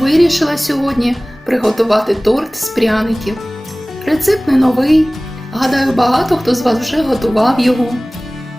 Вирішила сьогодні приготувати торт з пряників. Рецепт не новий. Гадаю, багато хто з вас вже готував його.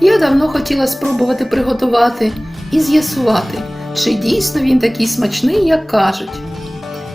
Я давно хотіла спробувати приготувати і з'ясувати, чи дійсно він такий смачний, як кажуть.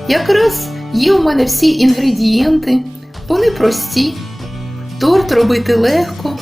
Якраз є у мене всі інгредієнти, вони прості. Торт робити легко.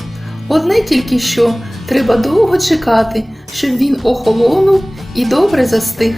Одне тільки що треба довго чекати, щоб він охолонув і добре застиг.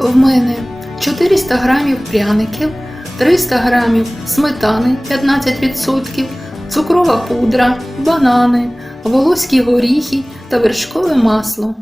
В мене 400 грамів пряників, 300 грамів сметани 15%, цукрова пудра, банани, волоські горіхи та вершкове масло.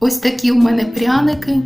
Ось такі в мене пряники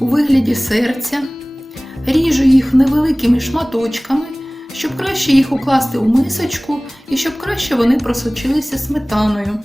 у вигляді серця. Ріжу їх невеликими шматочками, щоб краще їх укласти у мисочку і щоб краще вони просочилися сметаною.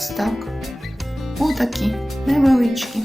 Ось так. Отакі невеличкі.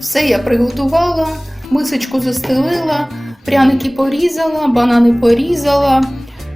Все я приготувала, мисочку застелила, пряники порізала, банани порізала,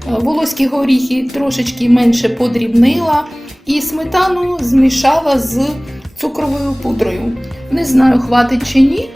волоські горіхи трошечки менше подрібнила і сметану змішала з цукровою пудрою. Не знаю, хватить чи ні.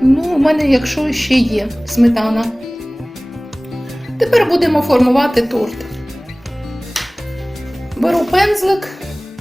Ну, у мене, якщо ще є сметана. Тепер будемо формувати торт. Беру пензлик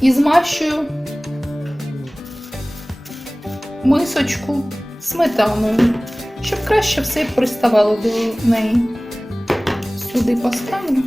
і змащую мисочку сметаною, щоб краще все приставало до неї. Сюди поставлю.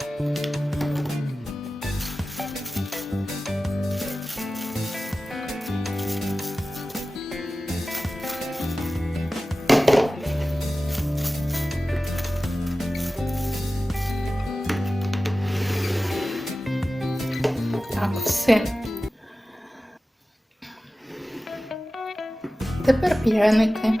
Пряники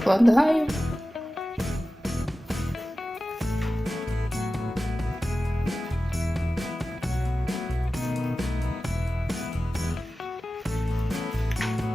вкладаю.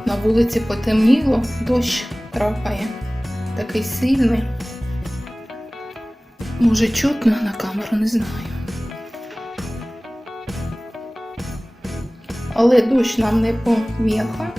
На вулиці потемніло, дощ крапає. Такий сильний. Може чутно на камеру, не знаю. Але дощ нам не поміха.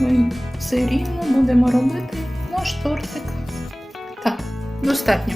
Ми все рівно будемо робити наш тортик. Так, достатньо.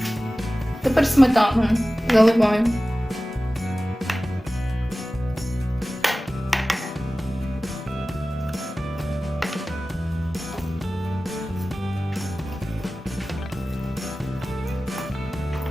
Тепер сметаною заливаю.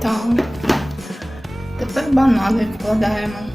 Так. Тепер банани вкладаємо.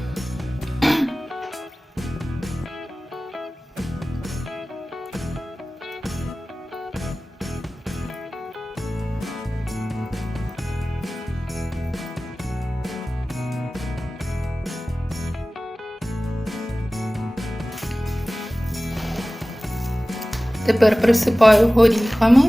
Тепер присипаю горіхами.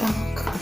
Так.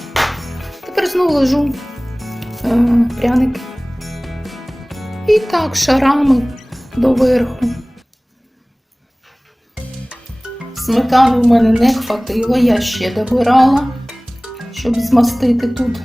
Тепер знову ложу е, пряники. І так шарами доверху. Сметани в мене не хватило, я ще добирала, щоб змастити тут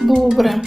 добре.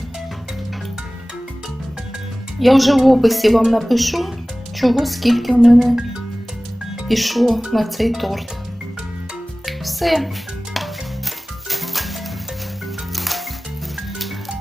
Я вже в описі вам напишу, чого скільки в мене пішло на цей торт. Все.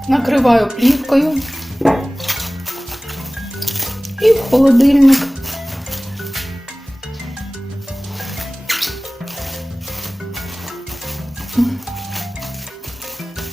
Накриваю плівкою і в холодильник.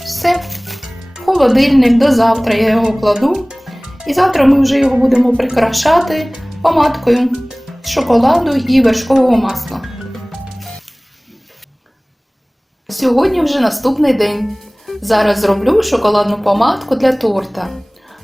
Все. В холодильник до завтра я його кладу. І завтра ми вже його будемо прикрашати помадкою з шоколаду і вершкового масла. Сьогодні вже наступний день. Зараз зроблю шоколадну помадку для торта.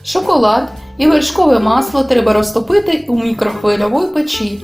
Шоколад і вершкове масло треба розтопити у мікрохвильовій печі.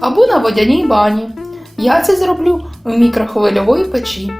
або на водяній бані. Я це зроблю в мікрохвильовій печі.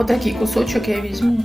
Отакий кусочок я візьму.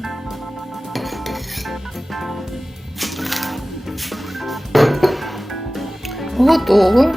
Готово.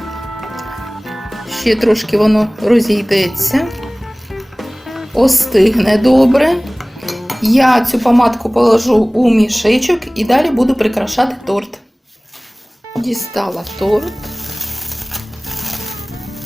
Ще трошки воно розійдеться, остигне добре. Я цю помадку положу у мішечок і далі буду прикрашати торт. Дістала торт,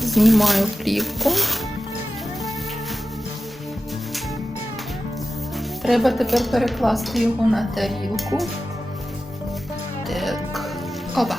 знімаю плівку. Треба тепер перекласти його на тарілку. Так. Опа.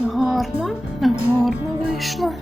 Гарно, гарно вийшло.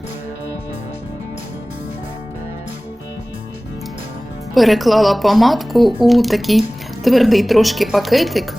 Переклала помадку у такий твердий трошки пакетик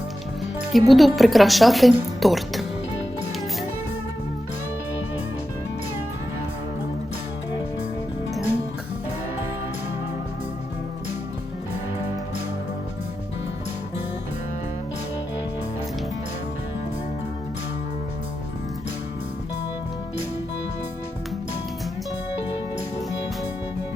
і буду прикрашати торт.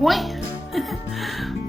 Ой,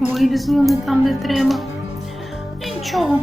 Вилізли не там, де треба. Нічого.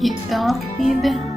І так піде.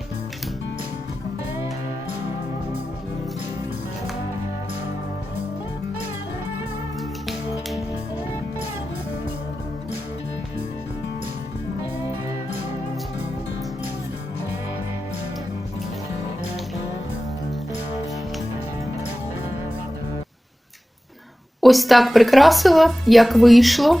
Ось так прикрасила, як вийшло.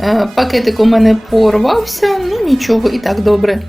Е, Пакетик у мене порвався, ну нічого, і так добре.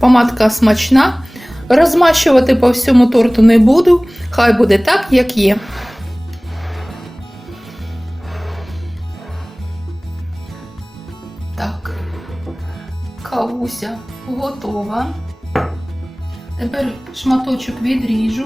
Помадка смачна. Розмащувати по всьому торту не буду, хай буде так, як є. Так, кавуся готова. Тепер шматочок відріжу.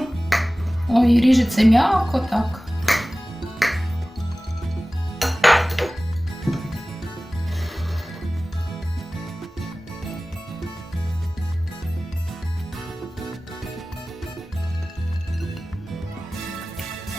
Ой, ріжеться м'яко так.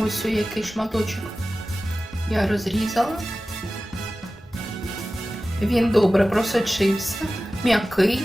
Ось який шматочок я розрізала. Він добре просочився, м'який.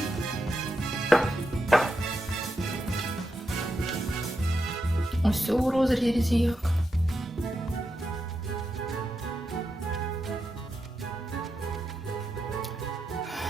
Ось у розрізі як.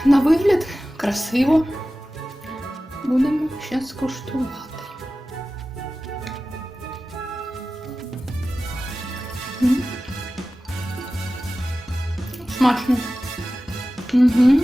На вигляд красиво. Будемо зараз куштувати. Смачно. Угу.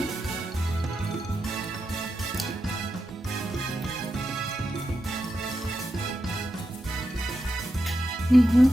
Угу.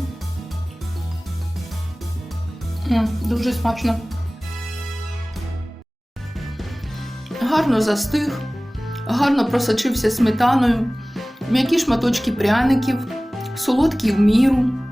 Дуже смачно. Гарно застиг, гарно просочився сметаною, м'які шматочки пряників, солодкі в міру.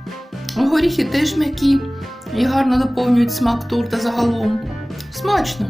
Горіхи теж м'які і гарно доповнюють смак торта загалом. Смачно.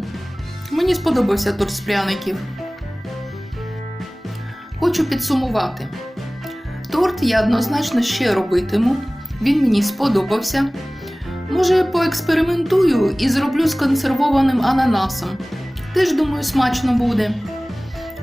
Мені сподобався торт з пряників. Хочу підсумувати. Торт я однозначно ще робитиму. Він мені сподобався. Може, поекспериментую і зроблю з консервованим ананасом. Теж думаю, смачно буде.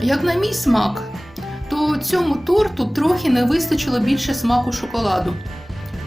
Як на мій смак, то цьому торту трохи не вистачило більше смаку шоколаду.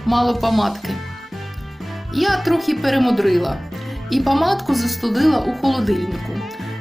Мало помадки. Я трохи перемудрила і помадку застудила у холодильнику,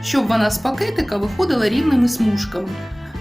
щоб вона з пакетика виходила рівними смужками,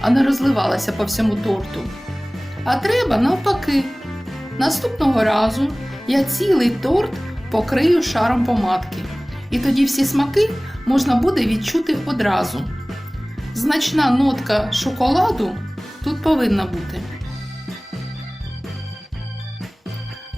а не розливалася по всьому торту. А треба навпаки. Наступного разу я цілий торт покрию шаром помадки, і тоді всі смаки можна буде відчути одразу. Значна нотка шоколаду тут повинна бути.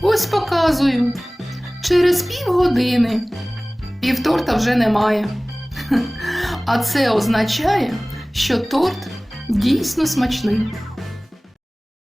Ось показую. Через півгодини півторта вже немає. А це означає, що торт дійсно смачний.